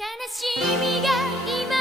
悲しみが今